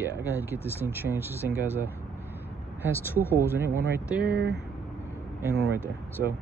yeah, I gotta get this thing changed. This thing has a has two holes in it, one right there and one right there. So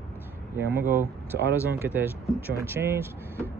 yeah, I'm gonna go to AutoZone, get that joint changed.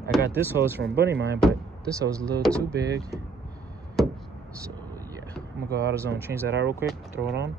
I got this hose from Buddy Mine, but this hose is a little too big. So yeah, I'm gonna go AutoZone, change that out real quick, throw it on.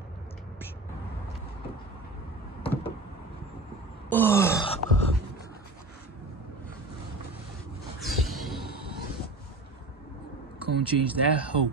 Come change that hoe.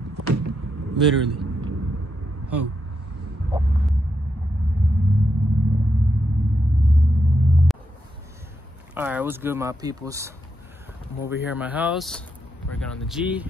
Literally. Hoe. Alright, what's good my peoples? I'm over here at my house, working on the G.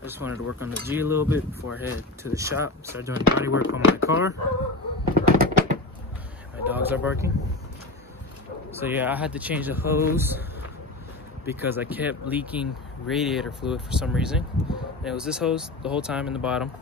I just wanted to work on the G a little bit before I head to the shop, start doing body work on my car. My dogs are barking. So yeah, I had to change the hose because I kept leaking radiator fluid for some reason. And it was this hose the whole time in the bottom.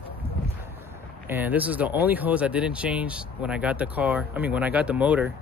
And this is the only hose I didn't change when I got the car. I mean, when I got the motor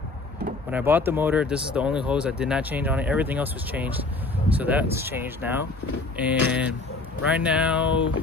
when I bought the motor, this is the only hose I did not change on it. Everything else was changed. So that's changed now. And right now,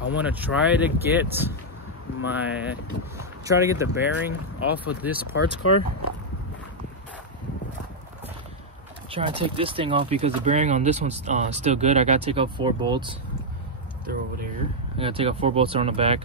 I want to try to get my, try to get the bearing off of this parts car. Try to take this thing off because the bearing on this one's uh, still good. I got to take out four bolts. They're over there. I got to take out four bolts on the back.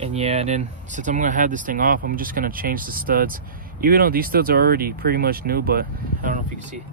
And yeah, and then since I'm to have this thing off, I'm just to change the studs even though these studs are already pretty much new, but I don't know if you can see.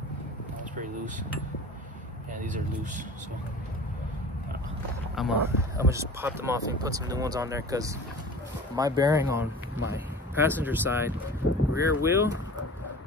It's pretty loose. Yeah, these are loose. So I'm gonna I'm gonna just pop them off and put some new ones on there because my bearing on my passenger side rear wheel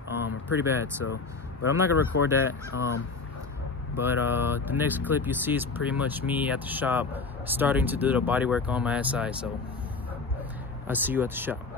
um, are pretty bad. So, but I'm not gonna record that. Um, but uh, the next clip you see is pretty much me at the shop starting to do the body work on my SI. So I'll see you at the shop.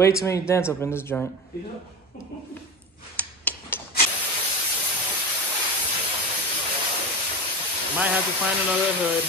Way too many dents up in this joint. Yeah. Might have to find another hood.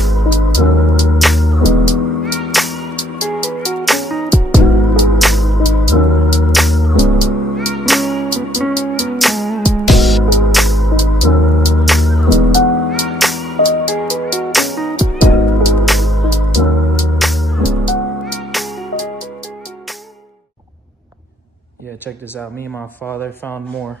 This out. Me and my father found more.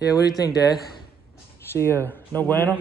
Yeah, what do you think, Dad? She uh no bueno?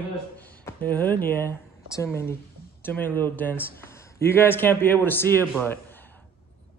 New hood, yeah. Too many too many little dents. You guys can't be able to see it, but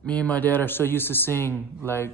me and my dad are so used to seeing like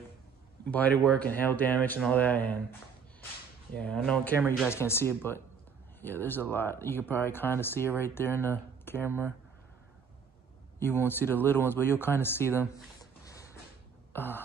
body work and hail damage and all that and yeah, I know on camera you guys can't see it, but yeah, there's a lot. You can probably kind of see it right there in the camera. You won't see the little ones, but you'll kind of see them. Uh,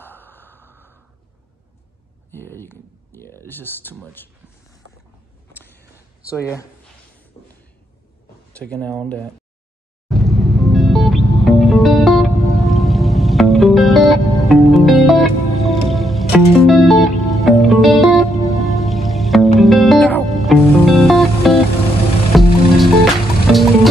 yeah, you can, yeah, it's just too much. So yeah, taking out on that. Damn,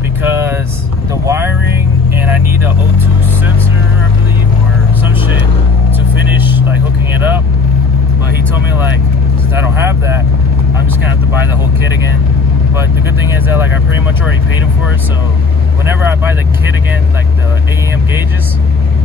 because the wiring and I need a O2 sensor, I believe, or some shit to finish like hooking it up. But he told me like, since I don't have that, I'm just gonna have to buy the whole kit again. But the good thing is that like I pretty much already paid him for it, so whenever I buy the kit again, like the AEM gauges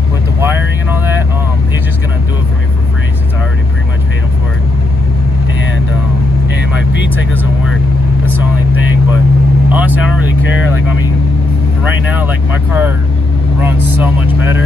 with the wiring and all that, um, he's just gonna do it for me for free since I already pretty much paid him for it. And um, and my VTEC doesn't work. That's the only thing. But honestly, I don't really care. Like I mean, right now, like my car runs so much better.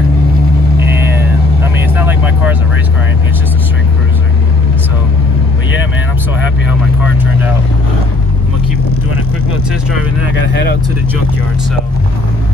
And I mean, it's not like my car is a race car. anything, It's just a straight cruiser. So, but yeah, man, I'm so happy how my car turned out. I'm gonna keep doing a quick little test drive, and then I gotta head out to the junkyard. So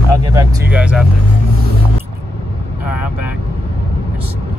I'll get back to you guys after. All right, I'm back.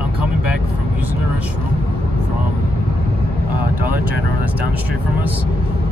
I'm coming back from using the restroom from uh, Dollar General that's down the street from us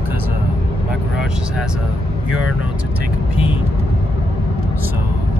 because uh, my garage just has a urinal to take a pee. So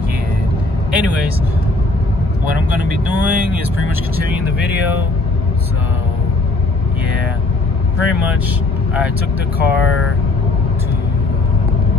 yeah. Anyways, what I'm gonna be doing is pretty much continuing the video. So yeah, pretty much I took the car to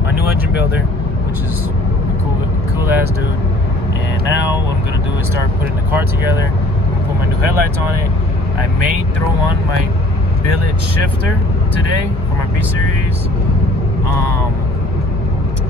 my new engine builder, which is a cool, cool ass dude. And now what I'm gonna do is start putting the car together. I'm gonna put my new headlights on it. I may throw on my billet shifter today for my B series. Um,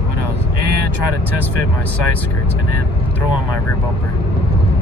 what else? And try to test fit my side skirts and then throw on my rear bumper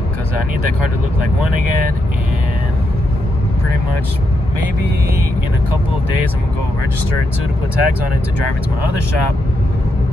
because I need that car to look like one again. And pretty much maybe in a couple of days I'm gonna go register it too to put tags on it to drive it to my other shop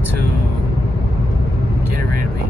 to get it ready to paint.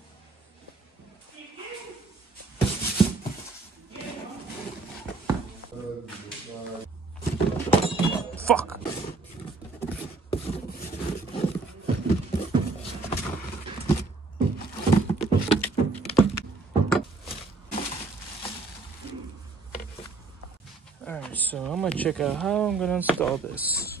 Check out how I'm gonna install this.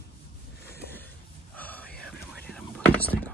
Oh yeah, I've been waiting. I'm gonna put this thing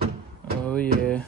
on. Oh yeah.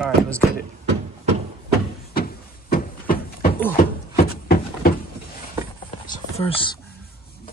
Alright, let's get it. Ooh. So first,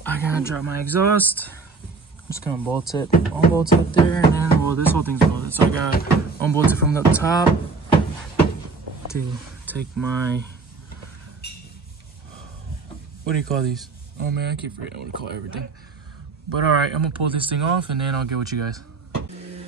I gotta drop my exhaust. I'm just gonna bolt it, unbolt it up there, and then, well, this whole thing's bolted. So I gotta unbolt it from the top to take my what do you call these? Oh man, I keep forgetting what to call everything. But all right, I'm gonna pull this thing off and then I'll get with you guys. All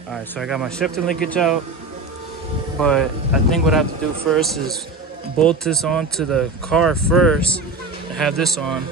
right, so I got my shifting linkage out, but I think what I have to do first is bolt this onto the car first and have this on.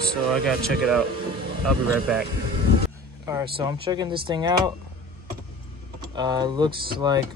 So I gotta check it out. I'll be right back. All right, so I'm checking this thing out. Uh, looks like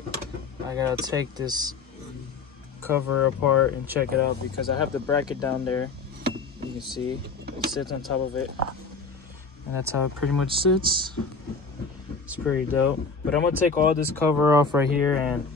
I gotta take this cover apart and check it out because I have the bracket down there. You can see it sits on top of it. And that's how it pretty much sits. It's pretty dope. But i'm gonna take all this cover off right here and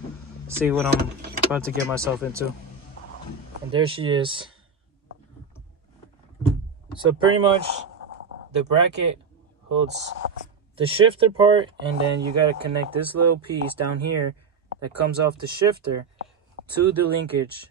see what i'm about to get myself into. And there she is. So pretty much the bracket holds the shifter part and then you got to connect this little piece down here that comes off the shifter to the linkage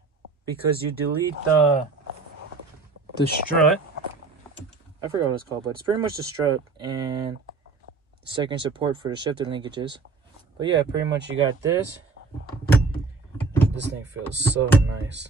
because you delete the the strut. I forgot what it's called, but it's pretty much the strut and second support for the shifter linkages. But yeah, pretty much you got this. This thing feels so nice.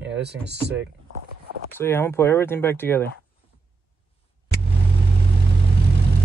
Yeah, this thing's sick. So yeah, I'm gonna put everything back together.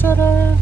Ta-da!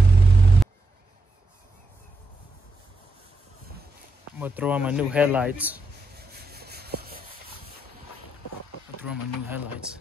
gonna throw on my new headlights. I'll throw on my new headlights.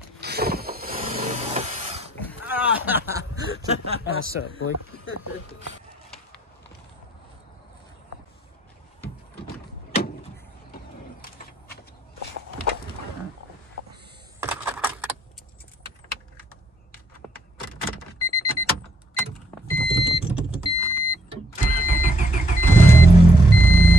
What's up, boy?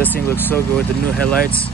This thing looks so good with the new headlights.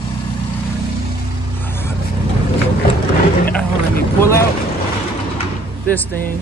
Let me pull out this thing.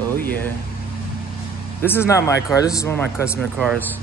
Oh yeah. This is not my car. This is one of my customer cars.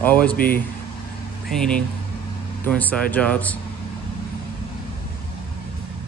always be painting, doing side jobs.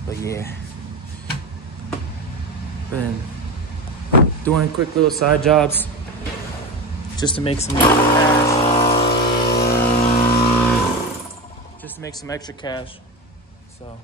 But yeah. Been doing quick little side jobs just to make some cash. Just to make some extra cash. So,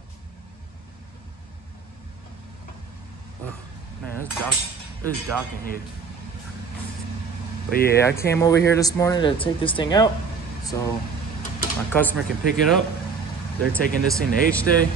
man, it's dark. It's dark in here. But yeah, I came over here this morning to take this thing out so my customer can pick it up. They're taking this thing to H-Day.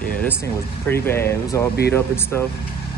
Yeah, this thing was pretty bad. It was all beat up and stuff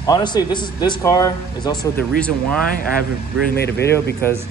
honestly this is this car is also the reason why i haven't really made a video because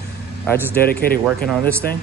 i just dedicated working on this thing.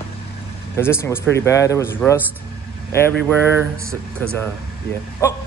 Because this thing was pretty bad. There was rust everywhere. Because so, uh yeah. Oh!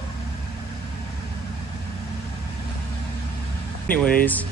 Anyways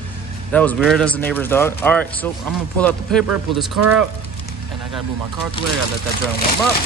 that was weird as the neighbor's dog. All right so i'm gonna pull out the paper pull this car out and i gotta move my car to it i let that drum warm up.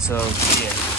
So yeah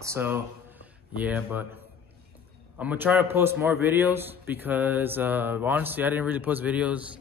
So yeah, but I'm gonna try to post more videos because uh, honestly, I didn't really post videos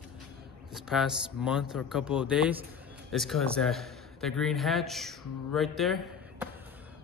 this past month or couple of days. It's cause that the green hatch right there.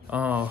Uh,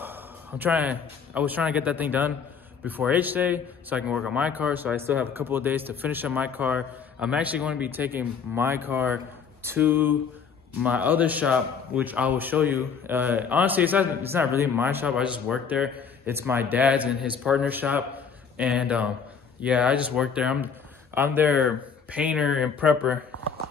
I'm trying, I was trying to get that thing done before H day so I can work on my car. So I still have a couple of days to finish on my car. I'm actually going to be taking my car to my other shop, which I will show you. Uh, honestly, it's not, it's not really my shop. I just work there. It's my dad's and his partner shop. And um, yeah, I just work there. I'm, I'm their painter and prepper.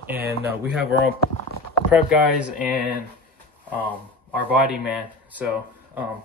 And uh, we have our own prep guys and um, our body man. So um,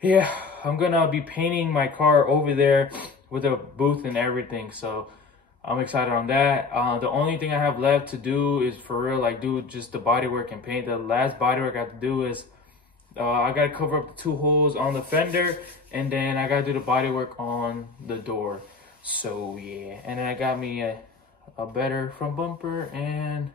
yeah, I'm gonna be painting my car over there with a booth and everything. So I'm excited on that. Uh, the only thing I have left to do is for real, like do just the body work and paint. The last body work I have to do is uh, I gotta cover up the two holes on the fender and then I gotta do the body work on the door. So yeah, and then I got me a, a better front bumper and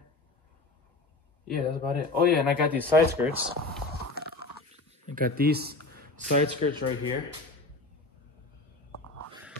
yeah, that's about it. Oh yeah, and I got these side skirts. I got these side skirts right here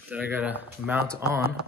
that I gotta mount on.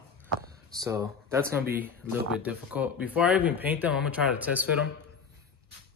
So that's gonna be a little bit difficult. Before I even paint them, I'm gonna try to test fit them.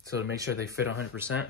So to make sure they fit 100%.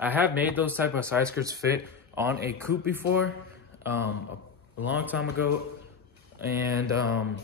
I have made those type of side skirts fit on a coupe before, um, a, long time ago. And um,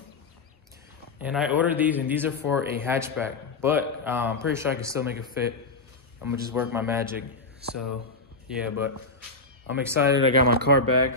and I ordered these and these are for a hatchback, but uh, I'm pretty sure I can still make it fit. I'm gonna just work my magic. So yeah, but I'm excited. I got my car back.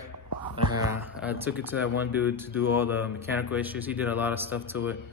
Uh, I took it to that one dude to do all the mechanical issues. He did a lot of stuff to it.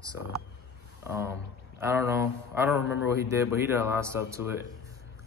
So, um, I don't know. I don't remember what he did, but he did a lot of stuff to it.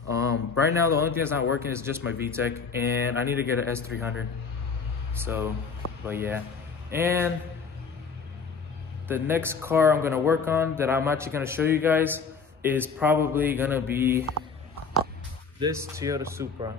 Um, right now, the only thing that's not working is just my VTEC, and I need to get an S300. So, but yeah. And the next car I'm gonna work on that I'm actually gonna show you guys is probably gonna be this Toyota Supra.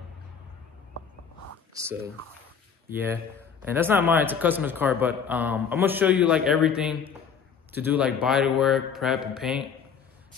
So, yeah. And that's not mine, it's a customer's car, but um, I'm gonna show you like everything to do like body work, prep, and paint.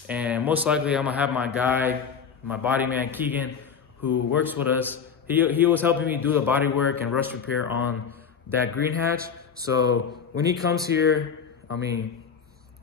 And most likely I'm gonna have my guy, my body man, Keegan, who works with us. He, he was helping me do the body work and rust repair on that green hatch. So when he comes here, I mean,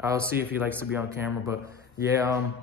I'll see if he likes to be on camera, but yeah, um,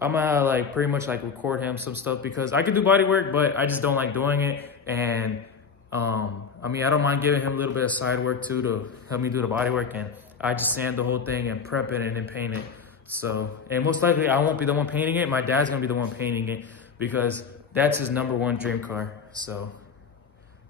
I'm gonna like pretty much like record him some stuff because I can do body work, but I just don't like doing it. And um, I mean, I don't mind giving him a little bit of side work too to help me do the body work. And I just sand the whole thing and prep it and then paint it. So, and most likely I won't be the one painting it. My dad's gonna be the one painting it because that's his number one dream car. So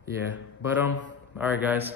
yeah, but um, all right guys,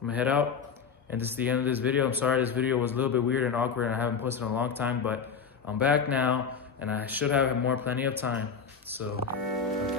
I'm gonna head out. And this is the end of this video. I'm sorry this video was a little bit weird and awkward and I haven't posted in a long time, but I'm back now and I should have more plenty of time. So I'll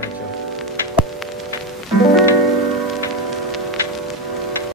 catch you.